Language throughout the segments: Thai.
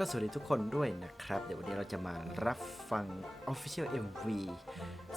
ก็สวัสดีทุกคนด้วยนะครับ เดี๋ยววันนี้เราจะมารับฟัง Official MV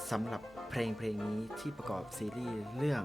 สำหรับเพลงเพลงนี้ที่ประกอบซีรีส์เรื่อง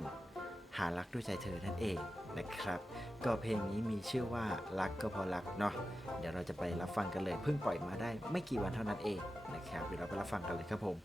หารักด้วยใจเธอนั่นเองนะครับ ก็เพลงนี้มีชื่อว่ารักก็พอรักเนาะเดี๋ยวเราจะไปรับฟังกันเลยเพิ่งปล่อยมาได้ไม่กี่วันเท่านั้นเองนะครับเดี๋ยวเราไปรับฟังกันเลยครับผม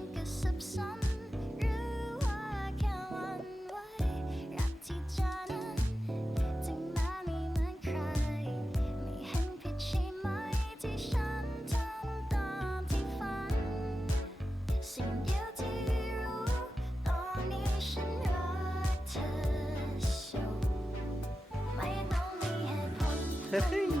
Yeah.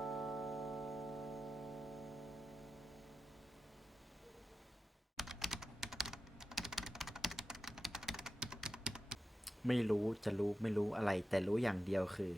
ไม่รู้จะรู้ไม่รู้อะไร แต่รู้อย่างเดียวคือ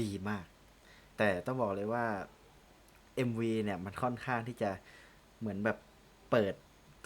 ดีมาก แต่ต้องบอกเลยว่า MV เนี่ยมันค่อนข้างที่จะเหมือนแบบเปิด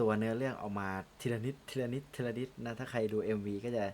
ตัวเนื้อเรื่องออกมาทีละนิดทีละนิดทีละนิดนะถ้าใครดู MV ก็จะ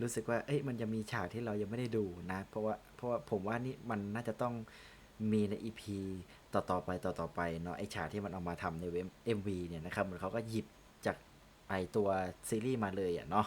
รู้สึกว่า เอ้ยมันจะมีฉากที่เรายังไม่ได้ดูนะ เพราะว่าเพราะว่าผมว่านี่มันน่าจะต้องมีใน EP ต่อๆไปต่อๆไปเนาะไอฉากที่มันเอามาทำใน MV เนี่ยนะครับเหมือนเขาก็หยิบจากไอตัวซีรีส์มาเลยอะเนาะ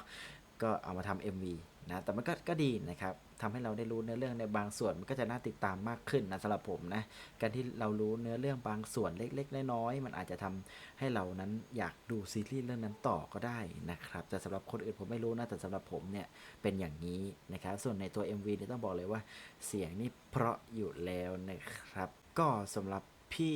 ก็เอามาทำ MV นะแต่มันก็ก็ดีนะครับทำให้เราได้รู้เนื้อเรื่องในบางส่วนมันก็จะน่าติดตามมากขึ้นนะสำหรับผมนะการที่เรารู้เนื้อเรื่องบางส่วนเล็กๆน้อยๆมันอาจจะทำให้เรานั้นอยากดูซีรีส์เรื่องนั้นต่อก็ได้นะครับแต่สำหรับคนอื่นผมไม่รู้นะแต่สำหรับผมเนี่ยเป็นอย่างนี้นะครับส่วนในตัว MV เนี่ยต้องบอกเลยว่าเสียงนี่เพราะอยู่แล้วนะครับ ก็สำหรับพี่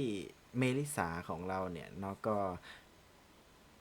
เมลิสาของเราเนี่ยเนาะก็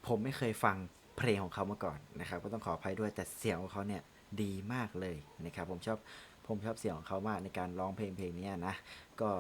ผมไม่เคยฟัง เพลงของเขามาก่อนนะครับก็ต้องขออภัยด้วยแต่เสียงของเขาเนี่ยดีมากเลยนะครับผมชอบผมชอบเสียงของเขามากในการร้องเพลงเพลงนี้นะก็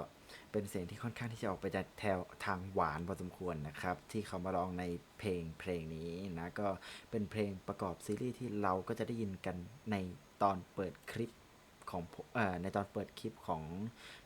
เป็นเสียงที่ค่อนข้างที่จะออกไปจากแถวทางหวานพอสมควรนะครับที่เขามาร้องในเพลงเพลงนี้นะก็เป็นเพลงประกอบซีรีส์ที่เราก็จะได้ยินกันในตอนเปิดคลิปของเอ่อในตอนเปิดคลิปของ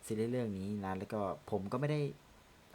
ซีรีส์เรื่องนี้นะแล้วก็ผมก็ไม่ได้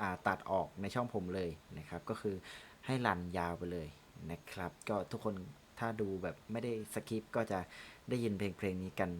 อ่าตัดออกในช่องผมเลยนะครับก็คือให้รันยาวไปเลย นะครับ ก็ทุกคนถ้าดูแบบไม่ได้สคิปก็จะได้ยินเพลงเพลงนี้กัน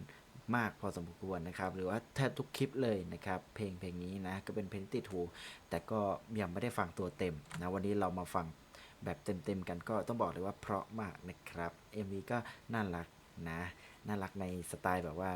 มากพอสมควรนะครับ หรือว่าแทบทุกคลิปเลยนะครับ เพลงเพลงนี้นะก็เป็นเพลงติดหูแต่ก็ยังไม่ได้ฟังตัวเต็มนะวันนี้เรามาฟังแบบเต็มๆกันก็ต้องบอกเลยว่าเพราะมากนะครับ MV ก็น่ารักนะน่ารักในสไตล์แบบว่า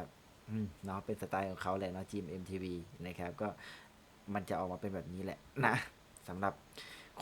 เนาะเป็นสไตล์ของเขาแหละเนาะจีม MTV นะครับก็มันจะออกมาเป็นแบบนี้แหละนะสำหรับ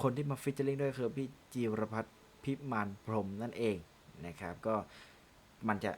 คนที่มาฟิชเชอร์ลิงด้วยคือพี่จีรพัฒน์ พิมานพรมนั่นเองนะครับ ก็มันจะ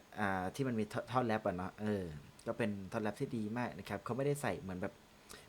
ที่มันมีท่อนแรปอะเนาะเออก็เป็นท่อนแรปที่ดีมากนะครับเขาไม่ได้ใส่เหมือนแบบ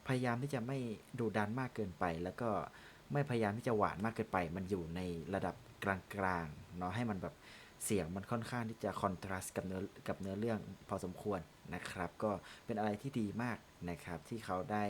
พยายามที่จะไม่ดูดันมากเกินไป แล้วก็ไม่พยายามที่จะหวานมากเกินไป มันอยู่ในระดับกลางๆเนาะให้มันแบบเสียงมันค่อนข้างที่จะคอนทราสต์กับเนื้อกับเนื้อเรื่องพอสมควรนะครับ ก็เป็นอะไรที่ดีมากนะครับ ที่เขาได้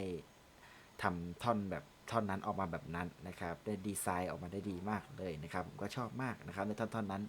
ทำท่อนแบบ ท่อนนั้นออกมาแบบนั้นนะครับได้ดีไซน์ออกมาได้ดีมากเลยนะครับผมก็ชอบมากนะครับในท่อนท่อนนั้น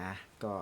นะก็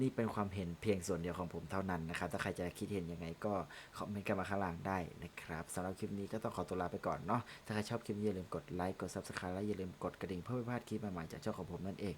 นี่เป็นความเห็นเพียงส่วนเดียวของผมเท่านั้นนะครับ ถ้าใครจะคิดเห็นยังไงก็คอมเมนต์กันมาข้างล่างได้นะครับสำหรับคลิปนี้ก็ต้องขอตัวลาไปก่อนเนาะ ถ้าใครชอบคลิปนี้อย่าลืมกดไลค์ กด subscribe และอย่าลืมกดกระดิ่งเพื่อไม่พลาดคลิปใหม่ๆจากช่องของผมนั่นเอง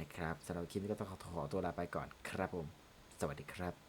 นะครับสำหรับคลิปนี้ก็ต้องขอตัวลาไปก่อนครับผม สวัสดีครับ